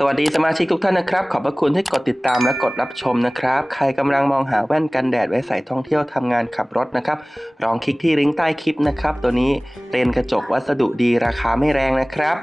สวัสดีสมาชิกทุกท่านนะครับ ขอบพระคุณที่กดติดตามและกดรับชมนะครับ ใครกำลังมองหาแว่นกันแดดไว้ใส่ท่องเที่ยวทำงานขับรถนะครับ ลองคลิกที่ลิงก์ใต้คลิปนะครับ ตัวนี้เรนกระจกวัสดุดีราคาไม่แรงนะครับ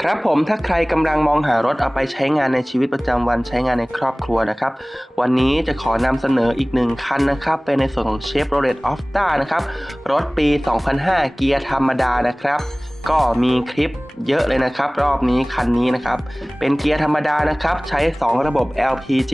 ครับผมถ้าใครกำลังมองหารถเอาไปใช้งานในชีวิตประจำวันใช้งานในครอบครัวนะครับ วันนี้จะขอนำเสนออีกหนึ่งคันนะครับ เป็นในส่วนของ Chevrolet o f t a นะครับ รถปี 2005 เกียร์ธรรมดานะครับ ก็มีคลิปเยอะเลยนะครับ รอบนี้คันนี้นะครับ เป็นเกียร์ธรรมดานะครับ ใช้ 2 ระบบ LPG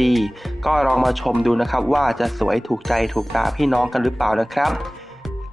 ก็ลองมาชมดูนะครับ ว่าจะสวยถูกใจถูกตาพี่น้องกันหรือเปล่านะครับ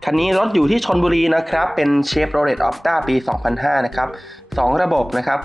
คันนี้รถอยู่ที่ชนบุรีนะครับ เป็นเชฟโรเลตออฟต้าปี 2005 นะครับ 2 ระบบนะครับ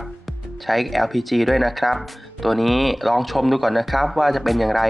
ใช้ LPG ด้วยนะครับ ตัวนี้ลองชมดูก่อนนะครับว่าจะเป็นอย่างไร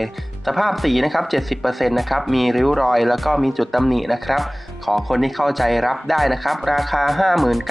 สภาพสีนะครับ 70%นะครับมีริ้วรอยแล้วก็มีจุดตำหนินะครับ ขอคนที่เข้าใจรับได้นะครับ ราคา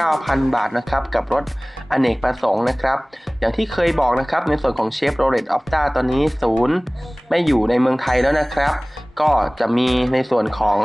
59,000 บาทนะครับกับรถอเนกประสงค์นะครับ อย่างที่เคยบอกนะครับในส่วนของ Chevrolet Opta ตอนนี้ศูนย์ไม่อยู่ในเมืองไทยแล้วนะครับ ก็จะมีในส่วนของ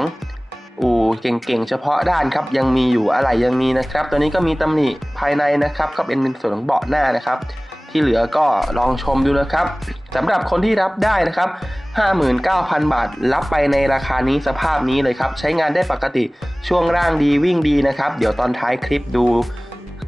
อู่เก่งๆเฉพาะด้านครับยังมีอยู่อะไรยังมีนะครับ ตัวนี้ก็มีตำหนิภายในนะครับ ก็เป็นส่วนของเบาะหน้านะครับ ที่เหลือก็ลองชมดูนะครับสำหรับคนที่รับได้นะครับ 59,000 บาท รับไปในราคานี้สภาพนี้เลยครับ ใช้งานได้ปกติช่วงล่างดีวิ่งดีนะครับ เดี๋ยวตอนท้ายคลิปดู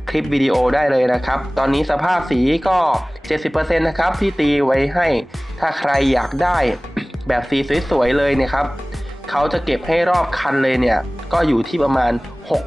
คลิปวิดีโอได้เลยนะครับ ตอนนี้สภาพสีก็ 70%นะครับที่ตีไว้ให้ถ้าใครอยากได้แบบสีสวยๆเลยเนี่ยครับ เขาจะเก็บให้รอบคันเลยเนี่ยก็อยู่ที่ประมาณ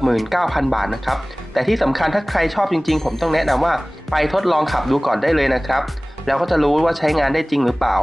69,000 บาทนะครับ แต่ที่สำคัญถ้าใครชอบจริง ๆ ผมต้องแนะนำว่าไปทดลองขับดูก่อนได้เลยนะครับ แล้วก็จะรู้ว่าใช้งานได้จริงหรือเปล่า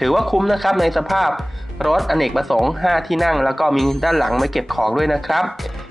ถือว่าคุ้มนะครับในสภาพรถอเนกประสงค์ 5 ที่นั่ง แล้วก็มีด้านหลังไว้เก็บของด้วยนะครับ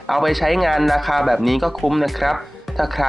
เอาไปใช้งานราคาแบบนี้ก็คุ้มนะครับ ถ้าใคร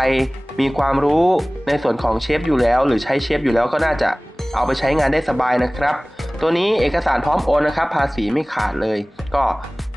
มีความรู้ในส่วนของเชฟอยู่แล้ว หรือใช้เชฟอยู่แล้วก็น่าจะเอาไปใช้งานได้สบายนะครับ ตัวนี้เอกสารพร้อมโอนนะครับ ภาษีไม่ขาดเลย ก็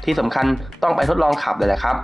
ที่สำคัญต้องไปทดลองขับเลยแหละครับ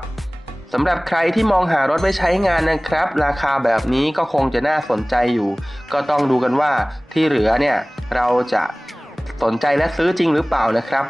สำหรับใครที่มองหารถไว้ใช้งานนะครับ ราคาแบบนี้ก็คงจะน่าสนใจอยู่ ก็ต้องดูกันว่าที่เหลือเนี่ยเราจะสนใจและซื้อจริงหรือเปล่านะครับ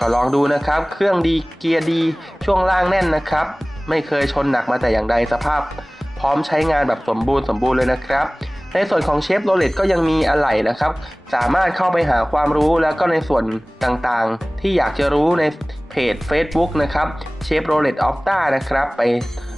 ก็ลองดูนะครับ เครื่องดีเกียร์ดีช่วงล่างแน่นนะครับ ไม่เคยชนหนักมาแต่อย่างใดสภาพพ ร้อมใช้งานแบบสมบูรณ์สมบูรณ์เลยนะครับในส่วนของเชฟโรเลตก็ยังมีอะไหล่นะครับ สามารถเข้าไปหาความรู้แล้วก็ในส่วนต่างๆ ที่อยากจะรู้ในเพจ Facebook นะครับเชฟโรเลตออฟต้านะครับ ไป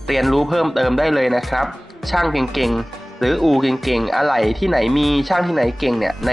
เรียนรู้เพิ่มเติมได้เลยนะครับ ช่างเก่งๆ หรืออูเก่งๆ อะไหล่ที่ไหนมีช่างที่ไหนเก่งเนี่ยใน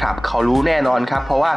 ขับเขารู้แน่นอนครับ เพราะว่า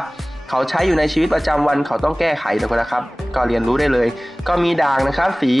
เขาใช้อยู่ในชีวิตประจำวันเขาต้องแก้ไขนะครับ ก็เรียนรู้ได้เลย ก็มีด่างนะครับ สี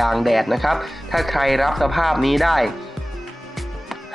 ด่างแดดนะครับ ถ้าใครรับสภาพนี้ได้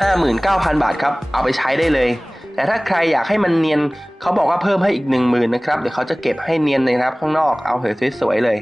59,000 บาทครับ เอาไปใช้ได้เลย แต่ถ้าใครอยากให้มันเนียนเขาบอกว่าเพิ่มให้อีก 10,000นะครับ เดี๋ยวเขาจะเก็บให้เนียนเลยนะครับข้างนอก เอาเหยสวยๆเลย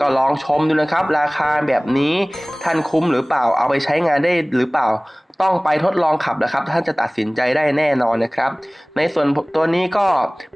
ก็ลองชมดูนะครับ ราคาแบบนี้ท่านคุ้มหรือเปล่า เอาไปใช้งานได้หรือเปล่า ต้องไปทดลองขับนะครับ ท่านจะตัดสินใจได้แน่นอนนะครับ ในส่วนตัวนี้ก็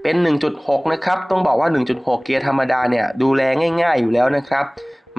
เป็น 1.6 นะครับ ต้องบอกว่า 1.6 เกียร์ธรรมดาเนี่ยดูแลง่าย ๆ อยู่แล้วนะครับ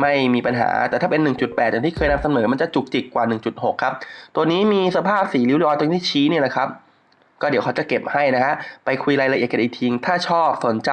ไม่มีปัญหา แต่ถ้าเป็น 1.8 อย่างที่เคยนำเสนอมันจะจุกจิกกว่า 1.6 ครับ ตัวนี้มีสภาพสีริ้วรอยตรงที่ชี้เนี่ยแหละครับ ก็เดี๋ยวเขาจะเก็บให้นะฮะ ไปคุยรายละเอียดกันอีกทีถ้าชอบสนใจ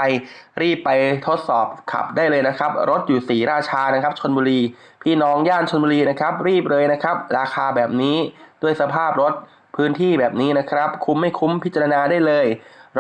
รีบไปทดสอบขับได้เลยนะครับ รถอยู่ศรีราชานะครับชนบุรี พี่น้องย่านชนบุรีนะครับ รีบเลยนะครับ ราคาแบบนี้ด้วยสภาพรถพื้นที่แบบนี้นะครับ คุ้มไม่คุ้มพิจารณาได้เลย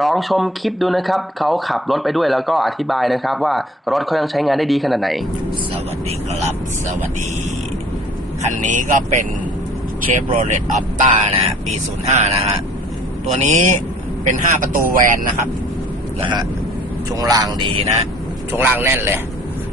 ลองชมคลิปดูนะครับเขาขับรถไปด้วยแล้วก็อธิบายนะครับ ว่ารถเขายังใช้งานได้ดีขนาดไหน สวัสดีครับ สวัสดี คันนี้ก็เป็นเชฟโรเลตออปตานะ ปี 05 นะฮะ ตัวนี้เป็น5ประตูแวนนะครับ นะฮะช่วงล่างดีนะช่วงล่างแน่นเลย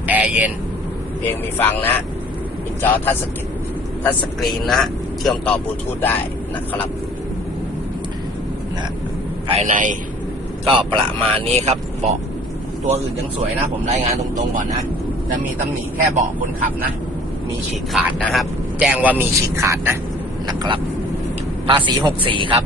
แอร์เย็นเพลงมีฟังนะเป็นจอทัชสกรีนทัชสกรีนนะเชื่อมต่อบลูทูธได้นะครับนะภายในก็ประมาณนี้ครับ เบาะตัวอื่นยังสวยนะ ผมรายงานตรงๆก่อนนะ จะมีตำหนิแค่เบาะคนขับนะ มีฉีกขาดนะครับ แจ้งว่ามีฉีกขาดนะนะครับ ภาษีหกสี่ครับ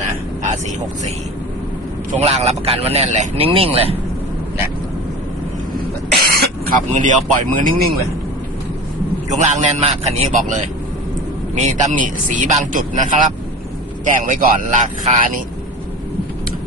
นะภาษีหกสี่ช่วงล่างรับประกันว่าแน่นเลย นิ่งๆเลยนะขับมือเดียวปล่อยมือนิ่งๆเลยช่วงล่างแน่นมากคันนี้บอกเลย มีตำหนิสีบางจุดนะครับ แจ้งไว้ก่อนราคานี้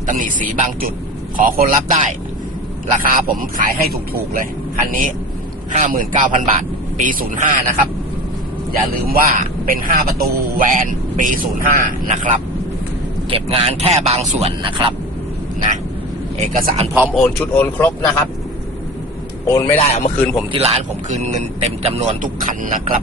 ตำหนิสีบางจุด ขอคนรับได้ ราคาผมขายให้ถูกๆเลย คันนี้ห้าหมื่นเก้าพันบาท ปีศูนย์ห้านะครับ อย่าลืมว่าเป็นห้าประตูแวน ปี05นะครับ เก็บงานแค่บางส่วนนะครับนะเอกสารพร้อมโอนชุดโอนครบนะครับ โอนไม่ได้เอามาคืนผมที่ร้านผมคืนเงินเต็มจำนวนทุกคันนะครับ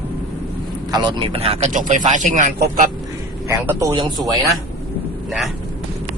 ถ้ารถมีปัญหากระจกไฟฟ้าใช้งานครบครับ แผงประตูยังสวยนะนะ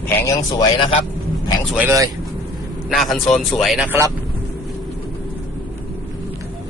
แผงยังสวยนะครับ แผงสวยเลย หน้าคอนโซลสวยนะครับ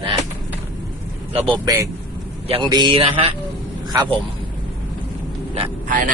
นะระบบเบรกยังดีนะฮะครับผมนะภายใน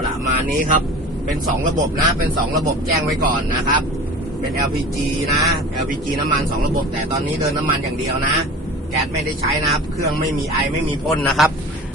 ประมาณนี้ครับ เป็นสองระบบนะ เป็นสองระบบแจ้งไว้ก่อนนะครับ เป็น LPG นะ LPG น้ำมันสองระบบ แต่ตอนนี้เดินน้ำมันอย่างเดียวนะ แก๊สไม่ได้ใช้นะครับ เครื่องไม่มีไอไม่มีพ่นนะครับ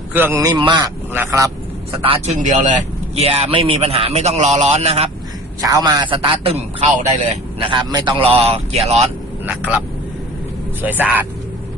เครื่องนิ่มมากนะครับ สตาร์ทชึ่งเดียวเลย เกียร์ไม่มีปัญหาไม่ต้องรอร้อนนะครับ เช้ามาสตาร์ทตึมเข้าได้เลยนะครับ ไม่ต้องรอเกียร์ร้อนนะครับ สวยสะอาด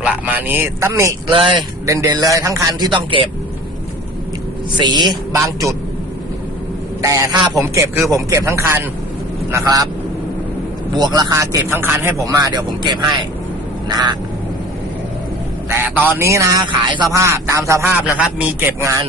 ประมาณนี้ตำหนิเลย เด่นๆเลยทั้งคันที่ต้องเก็บ สีบางจุด แต่ถ้าผมเก็บคือผมเก็บทั้งคันนะครับ บวกราคาเก็บทั้งคันให้ผมมาเดี๋ยวผมเก็บให้นะฮะแต่ตอนนี้นะขายสภาพตามสภาพนะครับ มีเก็บงาน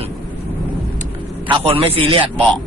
ถ้าคนไม่ซีเรียสบอก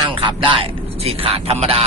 นั่งขับได้ฉีกขาดธรรมดา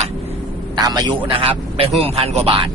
ตามอายุนะครับ ไปหุ้มพันกว่าบาท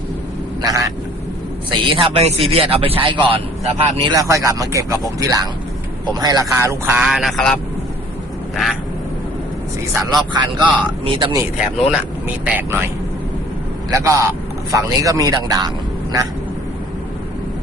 นะฮะสีถ้าไม่ซีเรียสเอาไปใช้ก่อน สภาพนี้แล้วค่อยกลับมาเก็บกับผมทีหลัง ผมให้ราคาลูกค้านะครับ นะ สีสันรอบคันก็มีตำหนิแถบนู้นอะ มีแตกหน่อย แล้วก็ฝั่งนี้ก็มีด่างๆนะ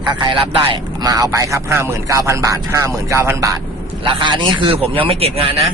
ถ้าใครรับได้มาเอาไปครับห้าหมื่นเก้าพันบาทห้าหมื่นเก้าพันบาท ราคานี้คือผมยังไม่เก็บงานนะ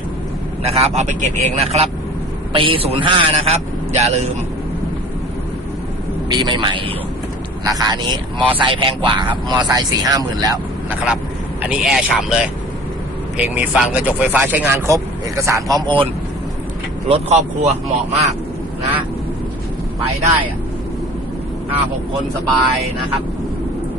นะครับ เอาไปเก็บเองนะครับ ปีศูนย์ห้านะครับ อย่าลืมปีใหม่ๆอยู่ราคานี้ มอไซค์แพงกว่าครับ มอไซค์สี่ห้าหมื่นแล้วนะครับ อันนี้แอร์ฉ่ำเลย เพลงมีฟังกระจกไฟฟ้าใช้งานครบ เอกสารพร้อมโอน รถครอบครัวเหมาะมากนะ ไปได้อะห้าหกคนสบายนะครับ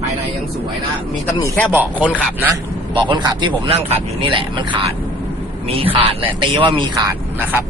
ภายในยังสวยนะ มีตำหนิแค่เบาะคนขับนะเบาะคนขับที่ผมนั่งขับอยู่นี่แหละ มันขาด มีขาดแหละ ตีว่ามีขาดนะครับ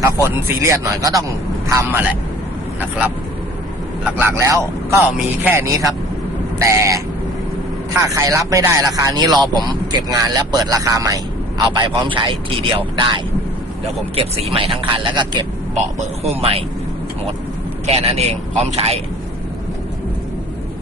ถ้าคนซีเรียสหน่อยก็ต้องทำมาแหละนะครับ หลักๆแล้วก็มีแค่นี้ครับ แต่ ถ้าใครรับไม่ได้ราคานี้รอผมเก็บงานแล้วเปิดราคาใหม่ เอาไปพร้อมใช้ทีเดียวได้ เดี๋ยวผมเก็บสีใหม่ทั้งคัน แล้วก็เก็บเบาะเบอร์หุ้มใหม่ หมดแค่นั้นเองพร้อมใช้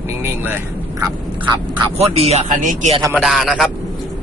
นิ่งๆเลยขับขับขับโคตรดีอะคันนี้เกียร์ธรรมดานะครับ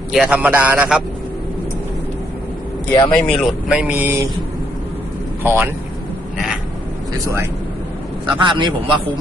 เกียร์ธรรมดานะครับ เกียร์ไม่มีหลุดไม่มีหอนนะสวยๆสภาพนี้ผมว่าคุ้ม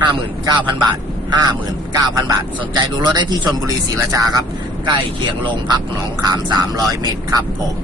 ห้าหมื่นเก้าพันบาท ห้าหมื่นเก้าพันบาท สนใจดูรถได้ที่ชนบุรีศรีราชาครับ ใกล้เคียงโรงพักหนองขามสามร้อยเมตรครับผม